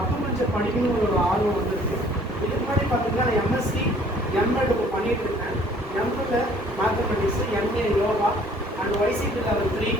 அப்போ படிக்கணும்னு ஒரு ஆர்வம் வந்திருக்கு. இதுக்கு முன்னாடி பார்த்தீங்கன்னா நான் எம்எஸ்சி எம்எட் இப்போ பண்ணிட்டு இருக்கேன். எம்எல்ல mathematics MA yoga and YCB level three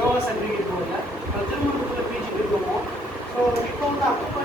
yoga certificate போடல. அது திருமணத்தில் பிஜி இருக்கோம் ஸோ இப்போ வந்து அப்போ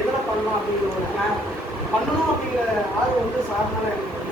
எதில் பண்ணலாம் அப்படிங்கிற ஒரு பண்ணணும் அப்படிங்கிற ஆர்வம் வந்து சாதனால எனக்கு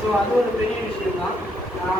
ஸோ அது ஒரு பெரிய விஷயம் தான்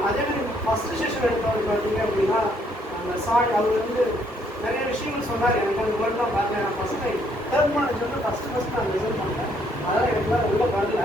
அதே மாதிரி ஃபஸ்ட்டு செஷன் எடுத்தவர் பார்த்தீங்க அப்படின்னா அந்த சாய் அவர் வந்து நிறைய விஷயங்கள் சொன்னார். எனக்கு அந்த வேர்ட் தான் வரல. நான் first time third first first நான் ரிசல்ட் பண்ணேன். அதெல்லாம் எனக்கு ரொம்ப வரல.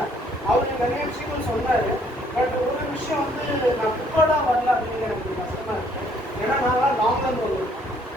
அவர் நிறைய விஷயங்கள் சொன்னார். பட் ஒரு விஷயம் வந்து நான் ப்ரிப்பேர்டாக வரல அப்படிங்கிற எனக்கு கஷ்டமாக இருக்குது ஏன்னா நான்லாம் லாங்லேருந்து வருவோம்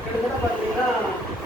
கிட்டத்தட்ட பார்த்தீங்கன்னா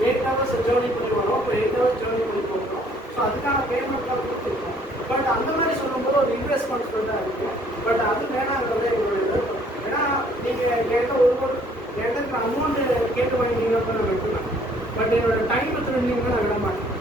எயிட் ஹவர்ஸ் ஜேர்னி பண்ணி வரோம். இப்போ எயிட் ஹவர்ஸ் ஜேர்னி பண்ணி போகிறோம் ஸோ அதுக்கான பேமெண்ட்லாம் கொடுத்துருக்கோம். பட் அந்த மாதிரி சொல்லும்போது ஒரு இன்வெஸ்ட்மெண்ட்ஸ்மெண்ட்டாக இருக்கும் பட் அது வேணாங்கிறது எங்களுடைய ஏன்னா நீங்கள் என்கிட்ட ஒரு ஒரு என்கிட்ட அமௌண்ட்டு கேட்டு வாங்கினீங்கன்னா கூட நான் விட்டுருவேன் பட் என்னோட டைம் திருந்தீங்கன்னா நான் விட மாட்டேன்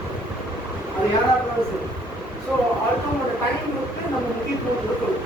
அது யாராக இருந்தாலும் சரி. ஸோ அடுத்தவங்களோட டைம் கொடுத்து நம்ம முக்கியத்துவம் கொடுக்கணும்.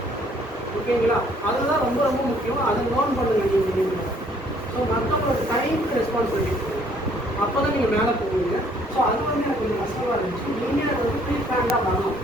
ஓகேங்களா? அதுதான் ரொம்ப ரொம்ப முக்கியம். அதை நோன் பண்ணுங்க நீங்கள் ஸோ மற்றவங்களோட டைமுக்கு ரெஸ்பான்சிபிலிட்டி அப்போ தான் நீங்கள் மேலே போவீங்க. ஸோ அது வந்து எனக்கு கொஞ்சம் கஷ்டமாக இருந்துச்சு. நீங்கள் வந்து ப்ரீ ஃபேண்டாக வரணும்.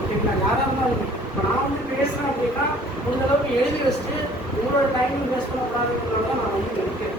ஓகேங்களா? யாராக இருந்தாலும். இப்போ நான் வந்து பேசுகிறேன் அப்படின்னா முடிஞ்ச அளவுக்கு எழுதி வச்சுட்டு உங்களோட டைம் வேஸ்ட் பண்ணக்கூடாதுங்கிறத நான் வந்து இருக்கேன்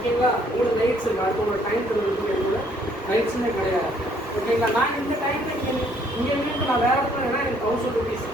ஓகேங்களா உங்களுக்கு நைட்ஸ் இருக்கு. அடுத்தவங்களோட டைம் திருடுறதுக்கு நைட்ஸுமே கிடையாது. ஓகேங்களா நான் இந்த டைமில் நீங்கள் இங்கே இருந்து நான் வேறு இடத்துல ஏன்னா எனக்கு தௌசண்ட் ருபீஸ்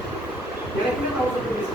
எனக்குமே தௌசண்ட் ருபீஸ்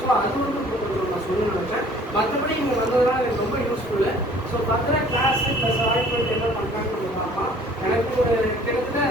ஸோ அது வந்து கொஞ்சம் நான் சொல்ல நினைச்சேன் மற்றபடி இங்கே வந்ததுனால எனக்கு ரொம்ப யூஸ்ஃபுல்லு ஸோ ஃபர்தராக கிளாஸ் ப்ளஸ் ஆயிட்மெண்ட் என்ன பண்ணுறாங்கன்னு பார்க்கலாம் எனக்கு ஒரு கிட்டத்தட்ட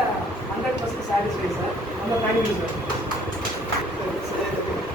ஹண்ட்ரட் பர்சன்ட் சாட்டிஸ்ஃபை சார் ரொம்ப தேங்க்யூ சார்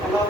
நல்லா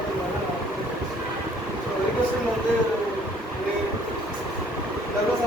ஸோ ரிக்வஸ்டிங் வந்து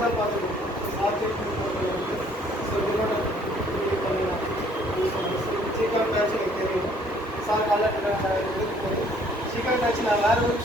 நர்வஸாக பார்த்துக்கணும் ஆப்ஜெக்ட் ஸோ உங்களோட பண்ணலாம் சீக்கிரம் மேட்ச் எனக்கு தெரியும் சார் காலைல இருக்கும்போது சீக்கிரம் மேட்ச் நான் வேறு ஒரு